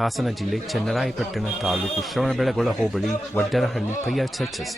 ಹಾಸನ ಜಿಲ್ಲೆ ಚನ್ನರಾಯಪಟ್ಟಣ ತಾಲೂಕು ಶ್ರವಣಬೆಳಗೊಳ ಹೋಬಳಿ ವಡ್ಡರಹಳ್ಳಿ ಚರ್ಚಸ್.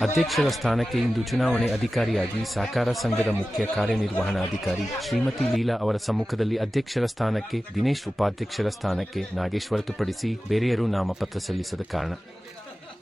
ಅಧ್ಯಕ್ಷರ ಸ್ಥಾನಕ್ಕೆ ಇಂದು ಚುನಾವಣೆ ಅಧಿಕಾರಿಯಾಗಿ ಸಹಕಾರ ಸಂಘದ ಮುಖ್ಯ ಕಾರ್ಯನಿರ್ವಹಣಾಧಿಕಾರಿ ಶ್ರೀಮತಿ ಲೀಲಾ ಅವರ ಸಮ್ಮುಖದಲ್ಲಿ ಅಧ್ಯಕ್ಷರ ಸ್ಥಾನಕ್ಕೆ ದಿನೇಶ್ ಉಪಾಧ್ಯಕ್ಷರ ಸ್ಥಾನಕ್ಕೆ ನಾಗೇಶ್ ಹೊರತುಪಡಿಸಿ ಬೇರೆಯರು ನಾಮಪತ್ರ ಸಲ್ಲಿಸದ ಕಾರಣ.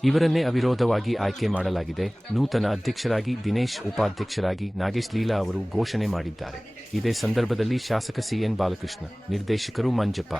ಇವರನ್ನೇ ಅವಿರೋಧವಾಗಿ ಆಯ್ಕೆ ಮಾಡಲಾಗಿದೆ. ನೂತನ ಅಧ್ಯಕ್ಷರಾಗಿ ದಿನೇಶ್ ಉಪಾಧ್ಯಕ್ಷರಾಗಿ ನಾಗೇಶ್ ಲೀಲಾ ಅವರು ಘೋಷಣೆ ಮಾಡಿದ್ದಾರೆ. ಇದೇ ಸಂದರ್ಭದಲ್ಲಿ ಶಾಸಕ ಸಿಎನ್ ಬಾಲಕೃಷ್ಣ, ನಿರ್ದೇಶಕರು ಮಂಜಪ್ಪ.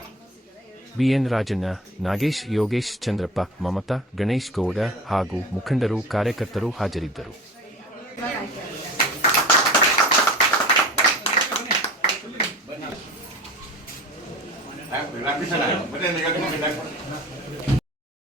ಬಿಎನ್ ರಾಜಣ್ಣ, ನಾಗೇಶ್, ಯೋಗೇಶ್, ಚಂದ್ರಪ್ಪ, ಮಮತಾ, ಗಣೇಶ್ ಗೌಡ ಹಾಗೂ ಮುಖಂಡರು, ಕಾರ್ಯಕರ್ತರು ಹಾಜರಿದ್ದರು.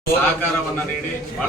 ಸಹಕಾರವನ್ನ ನೀಡಿ ಬಹಳ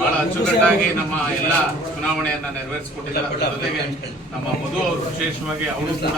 ಬಹಳ ಅಚ್ಚುಕಟ್ಟಾಗಿ ನಮ್ಮ ಎಲ್ಲ ಚುನಾವಣೆಯನ್ನ ನೆರವೇರಿಸಿಕೊಟ್ಟಿದ್ದಾರೆ. ಜೊತೆಗೆ ನಮ್ಮ ಮಧು ಅವರು ವಿಶೇಷವಾಗಿ ಅವರು ಕೂಡ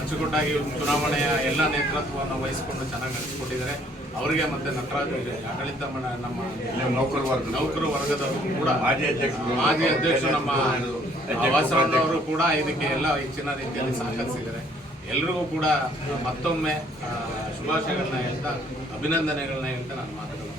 ಅಚ್ಚುಕಟ್ಟಾಗಿ ಚುನಾವಣೆಯ ಎಲ್ಲ ನೇತೃತ್ವವನ್ನು ವಹಿಸಿಕೊಂಡು ಚೆನ್ನಾಗಿ ನಡೆಸಿಕೊಟ್ಟಿದ್ದಾರೆ. ಅವರಿಗೆ ಮತ್ತೆ ನಟರಾಜ್ ಆಡಳಿತ ನಮ್ಮ ನೌಕರ ವರ್ಗ. ನೌಕರ ವರ್ಗದವರು ಕೂಡ ಮಾಜಿ ಅಧ್ಯಕ್ಷರು. ಮಾಜಿ ಅಧ್ಯಕ್ಷರು ನಮ್ಮ ಅವರು ಕೂಡ ಇದಕ್ಕೆ ಎಲ್ಲ ಹೆಚ್ಚಿನ ರೀತಿಯಲ್ಲಿ ಸಹಕರಿಸಿದ್ದಾರೆ. ಎಲ್ರಿಗೂ ಕೂಡ ಮತ್ತೊಮ್ಮೆ ಶುಭಾಶಯಗಳನ್ನ ಹೇಳ್ತಾ ಅಭಿನಂದನೆಗಳನ್ನ ಹೇಳ್ತಾ ನಾನು ಮಾತುಗಳು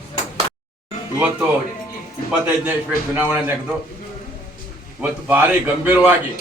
ಇವತ್ತು ಇಪ್ಪತ್ತೈದನೇ ಇಸ್ವಿ ಚುನಾವಣೆ ನೆಗೆದು ಇವತ್ತು ಭಾರಿ ಗಂಭೀರವಾಗಿ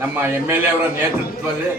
ನಮ್ಮ ಎಂ ಎಲ್ ಎ ಅವರ ನೇತೃತ್ವದಲ್ಲಿ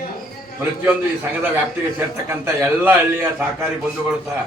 ಪ್ರತಿಯೊಂದು ಈ ಸಂಘದ ವ್ಯಾಪ್ತಿಗೆ ಸೇರ್ತಕ್ಕಂಥ ಎಲ್ಲ ಹಳ್ಳಿಯ ಸಹಕಾರಿ ಬಂಧುಗಳು ಸಹ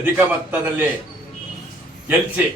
ಅಧಿಕ ಮೊತ್ತದಲ್ಲಿ ಗೆಲ್ಲಿಸಿ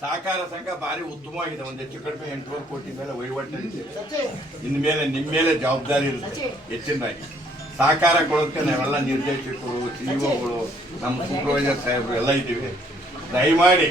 ಸಹಕಾರ ಸಂಘ ಭಾರಿ ಉತ್ತಮವಾಗಿದೆ. ಒಂದು ಹೆಚ್ಚು ಕಡಿಮೆ ಎಂಟುವರೆ ಕೋಟಿ ಮೇಲೆ ವಹಿವಾಟು ಇನ್ನು ಮೇಲೆ ನಿಮ್ಮ ಮೇಲೆ ಜವಾಬ್ದಾರಿ ಇರುತ್ತೆ. ಹೆಚ್ಚಿನದಾಗಿ. ಸಹಕಾರ ಕೊಡುತ್ತೆ ನಾವೆಲ್ಲ ನಿರ್ದೇಶಕರು ಸಿಇಒಗಳು ನಮ್ಮ ಸೂಪರ್ವೈಸರ್ ಸಾಹೇಬರು ಎಲ್ಲ ಇದ್ದೀವಿ. ದಯಮಾಡಿ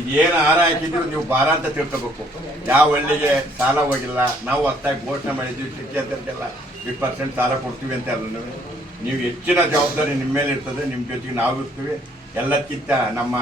ಇದೇನು ಹಾರ ಹಾಕಿದ್ರು ನೀವು ಭಾರ ಅಂತ ತಿಳ್ಕೋಬೇಕು. ಯಾವ ಹಳ್ಳಿಗೆ ಸಾಲ ಹೋಗಿಲ್ಲ, ನಾವು ಹೊತ್ತಾಗಿ ಘೋಷಣೆ ಮಾಡಿದ್ವಿ ಶಿಕ್ಷಕರಿಗೆಲ್ಲ ಫಿಫ್ಟಿ ಪರ್ಸೆಂಟ್ ಸಾಲ ಕೊಡ್ತೀವಿ ಅಂತ ಅದನ್ನು ನೀವು ಹೆಚ್ಚಿನ ಜವಾಬ್ದಾರಿ ನಿಮ್ಮ ಮೇಲೆ ಇರ್ತದೆ, ನಿಮ್ಮ ಜೊತೆಗೆ ನಾವು ಇರ್ತೀವಿ. ಎಲ್ಲಕ್ಕಿಂತ ನಮ್ಮ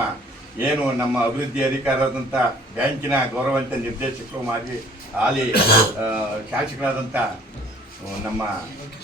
ಏನು ನಮ್ಮ ಅಭಿವೃದ್ಧಿ ಅಧಿಕಾರದಂಥ ಬ್ಯಾಂಕಿನ ಗೌರವಂತ ನಿರ್ದೇಶಕರು ಮಾಜಿ ಹಾಲಿ ಶಾಸಕರಾದಂಥ ನಮ್ಮ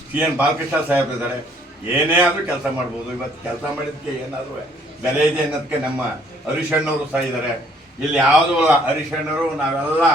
ಸಿ ಎನ್ ಬಾಲಕೃಷ್ಣ ಸಾಹೇಬ್ ಇದ್ದಾರೆ. ಏನೇ ಆದರೂ ಕೆಲಸ ಮಾಡ್ಬೋದು. ಇವತ್ತು ಕೆಲಸ ಮಾಡಿದ್ದಕ್ಕೆ ಏನಾದರೂ ಬೆಲೆ ಇದೆ ಅನ್ನೋದಕ್ಕೆ ನಮ್ಮ ಹರಿಶಣ್ಣವರು ಸಹ ಇದ್ದಾರೆ. ಇಲ್ಲಿ ಯಾವುದೂ ಅಲ್ಲ ಹರಿಶಣ್ಣರು ನಾವೆಲ್ಲ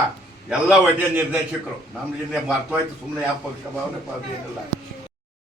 ಎಲ್ಲ ಒಳ್ಳೆಯ ನಿರ್ದೇಶಕರು. ನಮ್ಮ ಜಿಲ್ಲೆ ಮರ್ತೋಯ್ತು ಸುಮ್ಮನೆ ಯಾವ ಪಕ್ಷ ಭಾವನೆ ಪಾರ್ಟಿ ಏನಿಲ್ಲ.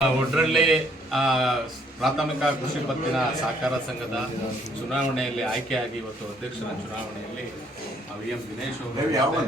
ಒಡ್ರಲ್ಲಿ ಪ್ರಾಥಮಿಕ ಕೃಷಿ ಪತ್ತಿನ ಸಹಕಾರ ಸಂಘದ ಚುನಾವಣೆಯಲ್ಲಿ ಆಯ್ಕೆಯಾಗಿ ಇವತ್ತು ಅಧ್ಯಕ್ಷರ ಚುನಾವಣೆಯಲ್ಲಿ ವಿ ಎಂ ದಿನೇಶ್ ಅವರು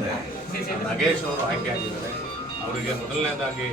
ನಾಗೇಶ್ ಅವರು ಆಯ್ಕೆಯಾಗಿದ್ದಾರೆ. ಅವರಿಗೆ ಮೊದಲನೇದಾಗಿ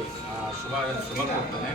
ಶುಭ ಶುಭ ಕೊಡ್ತೇನೆ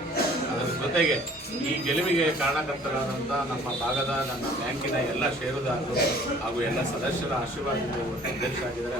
ಅದರ ಜೊತೆಗೆ ಈ ಗೆಲುವಿಗೆ ಕಾರಣಕರ್ತರಾದಂಥ ನಮ್ಮ ಭಾಗದ ನನ್ನ ಬ್ಯಾಂಕಿನ ಎಲ್ಲ ಷೇರುದಾರರು ಹಾಗೂ ಎಲ್ಲ ಸದಸ್ಯರ ಆಶೀರ್ವಾದದಿಂದ ಅಧ್ಯಕ್ಷ ಆಗಿದ್ದಾರೆ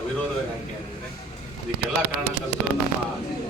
ಆಯ್ಕೆಯಾಗಿದ್ದಾರೆ ಇದಕ್ಕೆಲ್ಲ ಕಾರಣಕರ್ತರು ನಮ್ಮ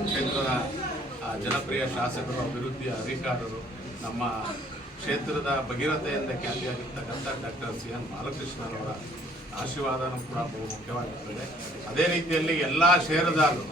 ಕ್ಷೇತ್ರದ ಜನಪ್ರಿಯ ಶಾಸಕರು ಅಭಿವೃದ್ಧಿಯ ಅಧಿಕಾರರು, ನಮ್ಮ ಕ್ಷೇತ್ರದ ಭಗೀರಥೆಯಿಂದ ಖ್ಯಾತಿಯಾಗಿರ್ತಕ್ಕಂಥ ಡಾಕ್ಟರ್ ಸಿ ಎನ್ ಬಾಲಕೃಷ್ಣರವರ ಆಶೀರ್ವಾದನೂ ಕೂಡ ಬಹು ಮುಖ್ಯವಾಗಿರ್ತದೆ. ಅದೇ ರೀತಿಯಲ್ಲಿ ಎಲ್ಲ ಷೇರುದಾರರು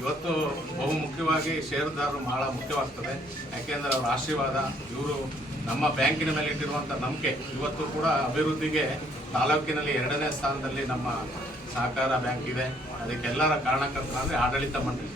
ಇವತ್ತು ಬಹು ಮುಖ್ಯವಾಗಿ ಷೇರುದಾರರು ಬಹಳ ಮುಖ್ಯವಾಗ್ತದೆ. ಯಾಕೆಂದರೆ ಅವರ ಆಶೀರ್ವಾದ, ಇವರು ನಮ್ಮ ಬ್ಯಾಂಕಿನ ಮೇಲೆ ಇಟ್ಟಿರುವಂಥ ನಂಬಿಕೆ ಇವತ್ತು ಕೂಡ ಅಭಿವೃದ್ಧಿಗೆ ತಾಲೂಕಿನಲ್ಲಿ ಎರಡನೇ ಸ್ಥಾನದಲ್ಲಿ ನಮ್ಮ ಸಹಕಾರ ಬ್ಯಾಂಕ್ ಇದೆ. ಅದಕ್ಕೆಲ್ಲರ ಕಾರಣಕರ್ತರ ಅಂದರೆ ಆಡಳಿತ ಮಂಡಳಿ.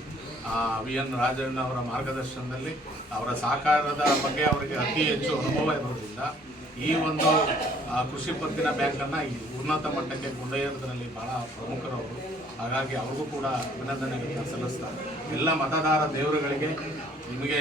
ವಿ ಎನ್ ರಾಜಣ್ಣ ಅವರ ಮಾರ್ಗದರ್ಶನದಲ್ಲಿ ಅವರ ಸಹಕಾರದ ಬಗ್ಗೆ ಅವರಿಗೆ ಅತಿ ಹೆಚ್ಚು ಅನುಭವ ಇರೋದ್ರಿಂದ ಈ ಒಂದು ಕೃಷಿ ಪತ್ತಿನ ಬ್ಯಾಂಕನ್ನು ಉನ್ನತ ಮಟ್ಟಕ್ಕೆ ಕೊಂಡೊಯ್ಯೋದ್ರಲ್ಲಿ ಬಹಳ ಪ್ರಮುಖರವರು. ಹಾಗಾಗಿ ಅವ್ರಿಗೂ ಕೂಡ ಅಭಿನಂದನೆಗಳನ್ನು ಸಲ್ಲಿಸ್ತಾ ಎಲ್ಲ ಮತದಾರ ದೇವರುಗಳಿಗೆ ನಿಮಗೆ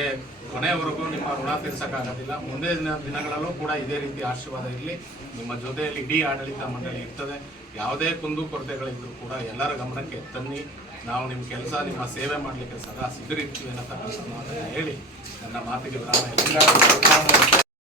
ಕೊನೆಯವರೆಗೂ ನಿಮ್ಮ ಋಣ ತೀರ್ಸೋಕ್ಕಾಗೋದಿಲ್ಲ. ಮುಂದೆ ದಿನಗಳಲ್ಲೂ ಕೂಡ ಇದೇ ರೀತಿ ಆಶೀರ್ವಾದ ಇರಲಿ. ನಿಮ್ಮ ಜೊತೆಯಲ್ಲಿ ಇಡೀ ಆಡಳಿತ ಮಂಡಳಿ ಇರ್ತದೆ. ಯಾವುದೇ ಕುಂದು ಕೊರತೆಗಳಿದ್ರೂ ಕೂಡ ಎಲ್ಲರ ಗಮನಕ್ಕೆ ತನ್ನಿ. ನಾವು ನಿಮ್ಮ ಕೆಲಸ, ನಿಮ್ಮ ಸೇವೆ ಮಾಡಲಿಕ್ಕೆ ಸದಾ ಸಿದ್ಧರಿರ್ತೀವಿ ಅನ್ನತಕ್ಕಂಥ ಮಾತನ್ನು ಹೇಳಿ ನನ್ನ ಮಾತಿಗೆ ವಿರಾಮ.